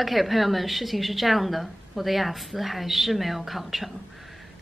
OK，朋友们，事情是这样的，我的雅思还是没有考成，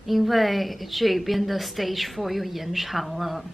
因为这边的 Stage Four 又延长了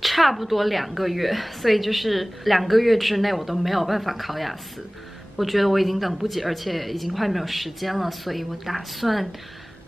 差不多两个月，所以就是两个月之内我都没有办法考雅思。我觉得我已经等不及，而且已经快没有时间了，所以我打算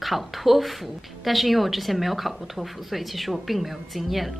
考托福。但是因为我之前没有考过托福，所以其实我并没有经验。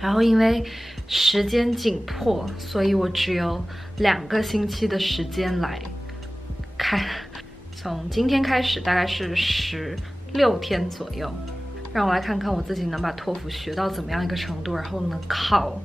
然后因为时间紧迫，所以我只有两个星期的时间来看。从今天开始，大概是十六天左右，让我来看看我自己能把托福学到怎么样一个程度，然后能考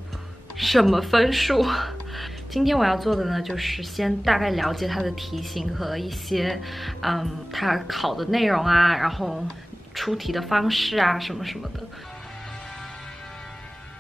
什么分数。今天我要做的呢，就是先大概了解它的题型和一些，嗯，它考的内容啊，然后出题的方式啊，什么什么的。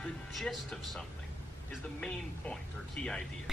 The gist of something is the main point or key idea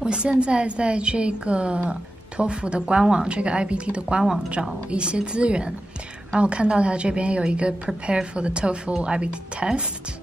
我现在在这个托福的官网，这个 IBT 的官网找一些资源，然后我看到它这边有一个 Prepare for the TOEFL IBT Test，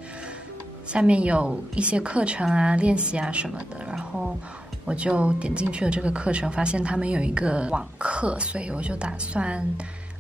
下面有一些课程啊、练习啊什么的，然后我就点进去了这个课程，发现他们有一个网课，所以我就打算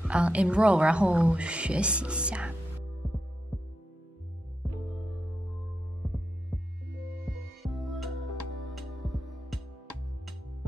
啊 enroll，然后学习一下。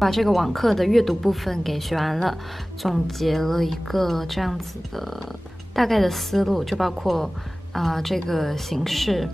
把这个网课的阅读部分给学完了，总结了一个这样子的大概的思路，就包括啊这个形式，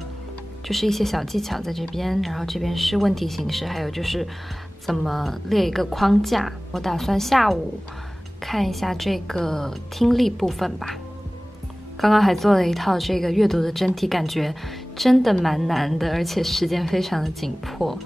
就是一些小技巧在这边，然后这边是问题形式，还有就是怎么列一个框架。我打算下午看一下这个听力部分吧。刚刚还做了一套这个阅读的真题，感觉真的蛮难的，而且时间非常的紧迫。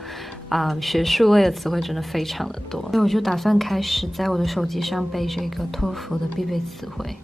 啊，学术类的词汇真的非常的多，所以我就打算开始在我的手机上背这个托福的必备词汇。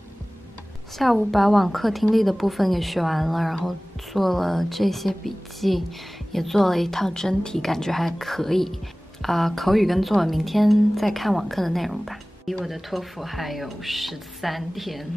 下午把网课听力的部分给学完了，然后做了这些笔记，也做了一套真题，感觉还可以。啊，口语跟作文明天再看网课的内容吧。离我的托福还有十三天。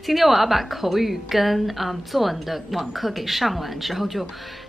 今天我要把口语跟嗯作文的网课给上完之后，就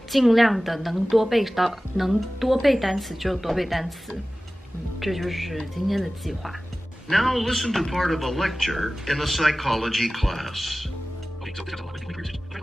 尽量的能多背到能多背单词就多背单词，嗯，这就是今天的计划。Now listen to part of a lecture in a psychology class.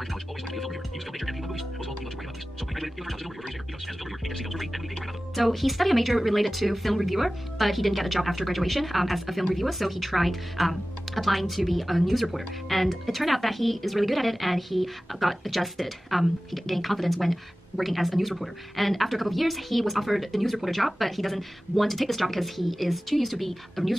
College always to be a film. He was a and he loved movies. All, he loved to write about these. So I graduated in the first film reviewer because as a film reviewer, he gets to see films for free and we about them. So he studied a major related to film reviewer, but he didn't get a job after graduation um, as a film reviewer, so he tried um, applying to be a news reporter. And it turned out that he is really good at it and he got adjusted. Um, he gained confidence when working as a news reporter. And after a couple of years, he was offered the news reporter job, but he doesn't want to take this job because he is too used to be a news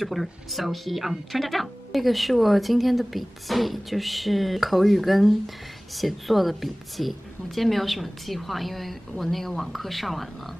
reporter. So he um, turned that down. 这个是我今天的笔记，就是口语跟写作的笔记。我今天没有什么计划，因为我那个网课上完了，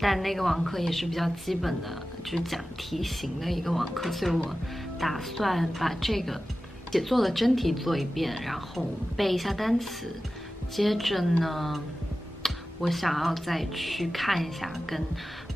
但那个网课也是比较基本的，就是讲题型的一个网课，所以我打算把这个写作的真题做一遍，然后背一下单词。接着呢，我想要再去看一下跟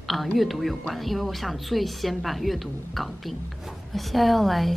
呃阅读有关的，因为我想最先把阅读搞定。我现在要来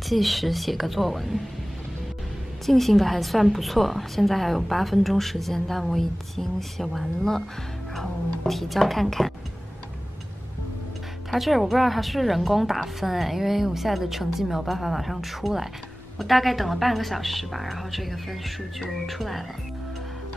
计时写个作文。进行的还算不错，现在还有八分钟时间，但我已经写完了，然后提交看看。它这我不知道它是人工打分哎，因为我现在的成绩没有办法马上出来，我大概等了半个小时吧，然后这个分数就出来了，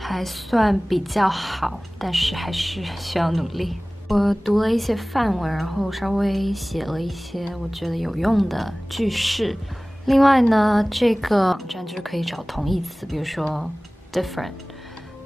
还算比较好，但是还是需要努力。我读了一些范文，然后稍微写了一些我觉得有用的句式。另外呢，这个网站就是可以找同义词，比如说 different，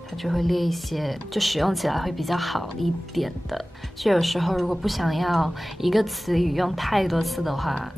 它就会列一些就使用起来会比较好一点的。就有时候如果不想要一个词语用太多次的话，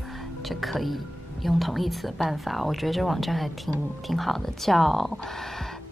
就可以用同义词的办法。我觉得这网站还挺挺好的，叫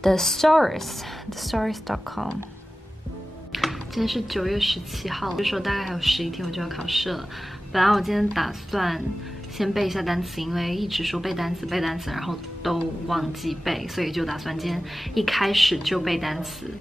the stories，the stories.com。今天是九月十七号，就说大概还有十一天我就要考试了。本来我今天打算。先背一下单词，因为一直说背单词背单词，然后都忘记背，所以就打算今天一开始就背单词。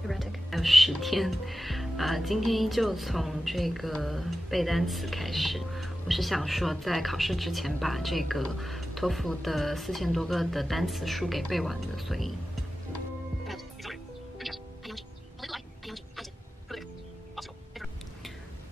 还有十天啊，今天依旧从这个背单词开始。我是想说，在考试之前把这个托福的四千多个的单词书给背完的，所以。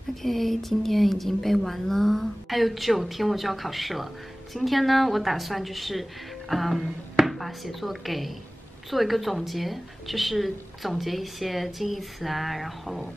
OK，今天已经背完了，还有九天我就要考试了。今天呢，我打算就是，嗯，把写作给做一个总结，就是总结一些近义词啊，然后，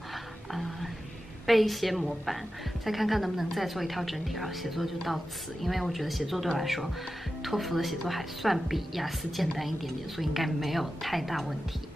啊。背一些模板，再看看能不能再做一套整体，然后写作就到此。因为我觉得写作对我来说，托福的写作还算比雅思简单一点点，所以应该没有太大问题。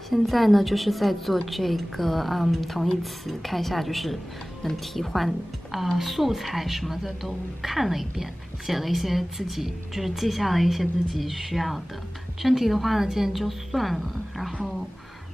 现在呢，就是在做这个，嗯，同义词，看一下就是能替换啊素材什么的都看了一遍，写了一些自己就是记下了一些自己需要的。真题的话呢，今天就算了，然后。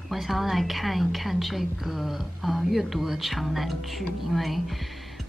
我想要来看一看这个呃阅读的长难句，因为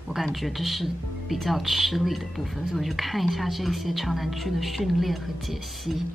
我感觉这是比较吃力的部分，所以我就看一下这些长难句的训练和解析。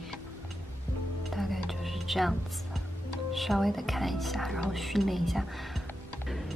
大概就是这样子，稍微的看一下，然后训练一下。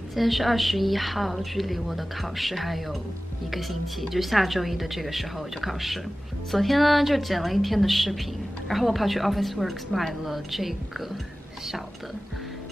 今天是二十一号，距离我的考试还有一个星期，就下周一的这个时候我就考试。昨天呢就剪了一天的视频，然后我跑去 Officeworks 买了这个。小的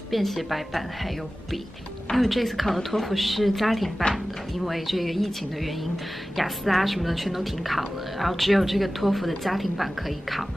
便携白板还有笔，因为这次考的托福是家庭版的，因为这个疫情的原因，雅思啊什么的全都停考了，然后只有这个托福的家庭版可以考。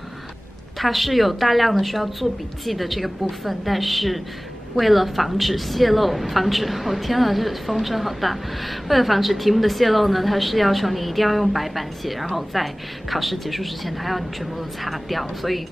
它是有大量的需要做笔记的这个部分，但是为了防止泄露，防止……哦天啊，这风声好大！为了防止题目的泄露呢，它是要求你一定要用白板写，然后在考试结束之前，它要你全部都擦掉，所以。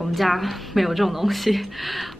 我们家没有这种东西，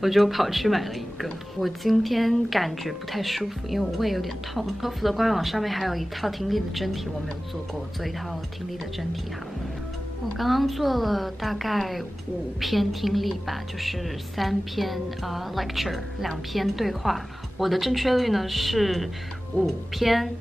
我就跑去买了一个。我今天感觉不太舒服，因为我胃有点痛。托福的官网上面还有一套听力的真题，我没有做过，做一套听力的真题好了。我刚刚做了大概五篇听力吧，就是三篇呃 lecture，两篇对话。我的正确率呢是五篇。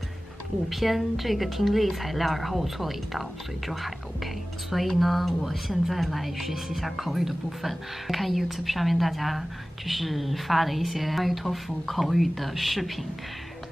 五篇这个听力材料，然后我错了一道，所以就还 OK。所以呢，我现在来学习一下口语的部分。看 YouTube 上面大家就是发的一些关于托福口语的视频，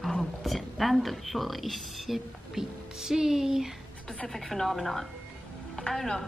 然后简单的做了一些笔记。Specific phenomenon. I don't know.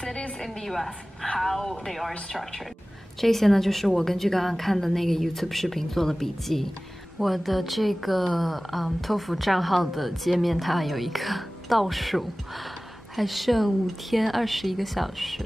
Cities in the U.S. How they are structured. 这些呢，就是我根据刚刚看的那个 YouTube 视频做的笔记。我的这个嗯托福账号的界面，它有一个倒数，还剩五天二十一个小时。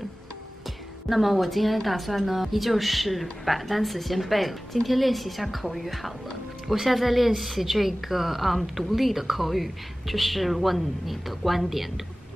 那么我今天的打算呢，依旧是把单词先背了。今天练习一下口语好了。我现在在练习这个嗯独立的口语，就是问你的观点，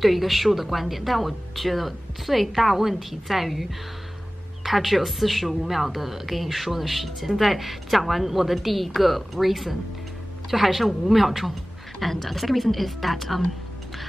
对一个事物的观点。但我觉得最大问题在于。它只有四十五秒的给你说的时间。现在讲完我的第一个 reason，就还剩五秒钟。And uh, the second reason is that um,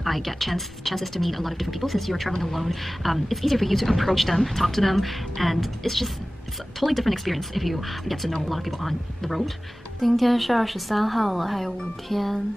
I get chance chances to meet a lot of different people since you're traveling alone. Um, it's easier for you to approach them, talk to them, and it's just it's a totally different experience if you get to know a lot of people on the road. 今天是二十三号了，还有五天。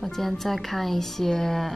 我今天再看一些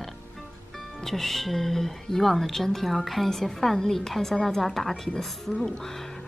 就是以往的真题，然后看一些范例，看一下大家答题的思路，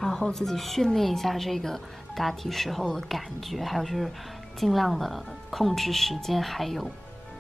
然后自己训练一下这个答题时候的感觉，还有就是尽量的控制时间，还有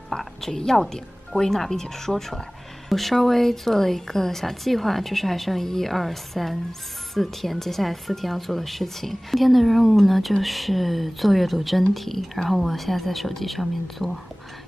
把这个要点归纳并且说出来。我稍微做了一个小计划，就是还剩一二三四天，接下来四天要做的事情。今天的任务呢，就是做阅读真题，然后我现在在手机上面做，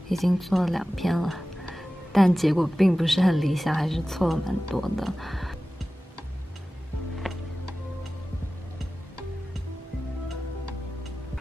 已经做了两篇了。但结果并不是很理想，还是错了蛮多的。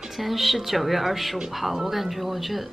今天是九月二十五号，我感觉我这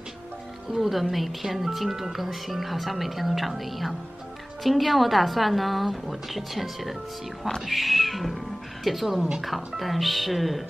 录的每天的进度更新，好像每天都长得一样。今天我打算呢，我之前写的计划是写作的模考，但是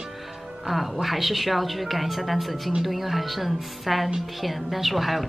啊，我还是需要就是赶一下单词的进度，因为还剩三天，但是我还有。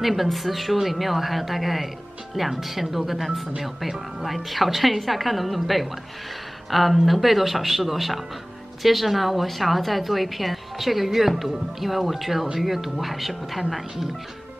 那本词书里面我还有大概两千多个单词没有背完，我来挑战一下，看能不能背完。嗯，能背多少是多少。接着呢，我想要再做一篇这个阅读，因为我觉得我的阅读还是不太满意。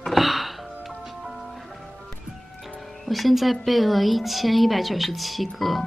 我现在背了一千一百九十七个，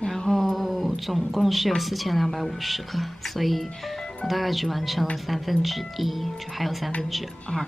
然后总共是有四千两百五十个，所以我大概只完成了三分之一，就还有三分之二。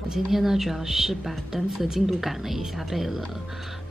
我今天呢，主要是把单词的进度赶了一下，背了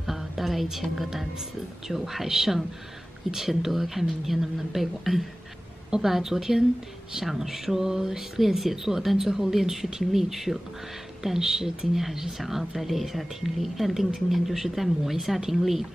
呃大概一千个单词，就还剩一千多，看明天能不能背完。我本来昨天想说练写作，但最后练去听力去了。但是今天还是想要再练一下听力，暂定今天就是再磨一下听力。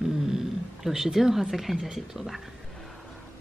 嗯，有时间的话再看一下写作吧。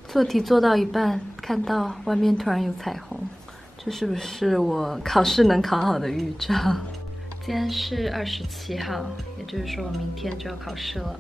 做题做到一半，看到外面突然有彩虹，这是不是我考试能考好的预兆？今天是二十七号，也就是说我明天就要考试了。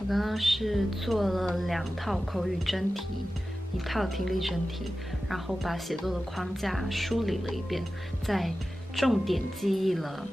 我刚刚是做了两套口语真题。一套听力真题，然后把写作的框架梳理了一遍，再重点记忆了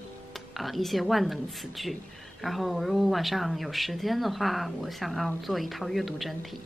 啊一些万能词句。然后如果晚上有时间的话，我想要做一套阅读真题。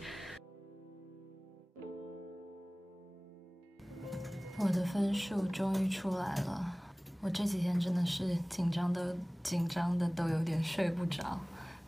我的分数终于出来了，我这几天真的是紧张的紧张的都有点睡不着，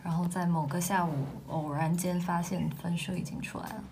然后在某个下午偶然间发现分数已经出来了。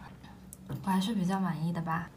我还是比较满意的吧。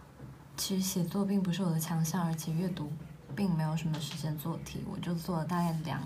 其实写作并不是我的强项，而且阅读并没有什么时间做题，我就做了大概两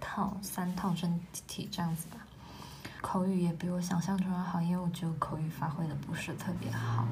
套、三套真题这样子吧。口语也比我想象中要好，因为我觉得口语发挥的不是特别好。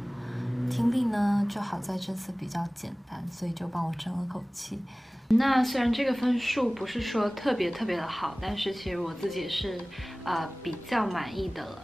听力呢，就好在这次比较简单，所以就帮我争了口气。那虽然这个分数不是说特别特别的好，但是其实我自己是啊比较满意的了。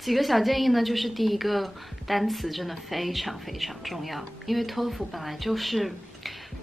几个小建议呢，就是第一个单词真的非常非常重要，因为托福本来就是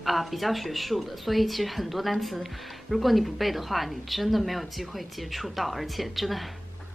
啊比较学术的，所以其实很多单词如果你不背的话，你真的没有机会接触到，而且真的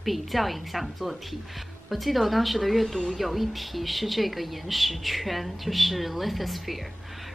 比较影响做题。我记得我当时的阅读有一题是这个岩石圈，就是 lithosphere。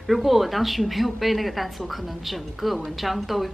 如果我当时没有背那个单词，我可能整个文章都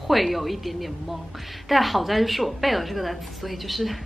会有一点点懵。但好在就是我背了这个单词，所以就是。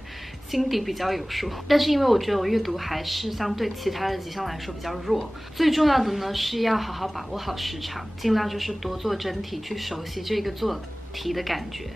心底比较有数，但是因为我觉得我阅读还是相对其他的几项来说比较弱。最重要的呢是要好好把握好时长，尽量就是多做真题，去熟悉这个做题的感觉。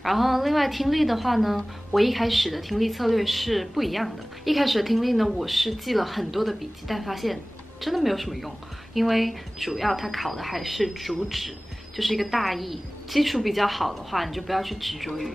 然后另外听力的话呢，我一开始的听力策略是不一样的。一开始的听力呢，我是记了很多的笔记，但发现真的没有什么用，因为主要它考的还是主旨，就是一个大意。基础比较好的话，你就不要去执着于。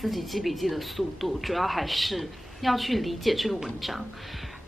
自己记笔记的速度，主要还是要去理解这个文章。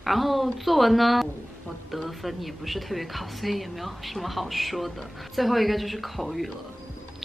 然后作文呢，我得分也不是特别高，所以也没有什么好说的。最后一个就是口语了，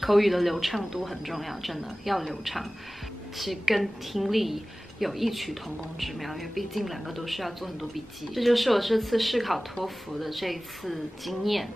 口语的流畅度很重要，真的要流畅。其实跟听力有异曲同工之妙，因为毕竟两个都是要做很多笔记。这就是我这次试考托福的这一次经验。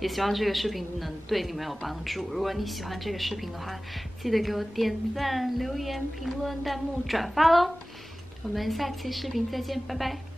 也希望这个视频能对你们有帮助。如果你喜欢这个视频的话，记得给我点赞、留言、评论、弹幕、转发喽！我们下期视频再见，拜拜。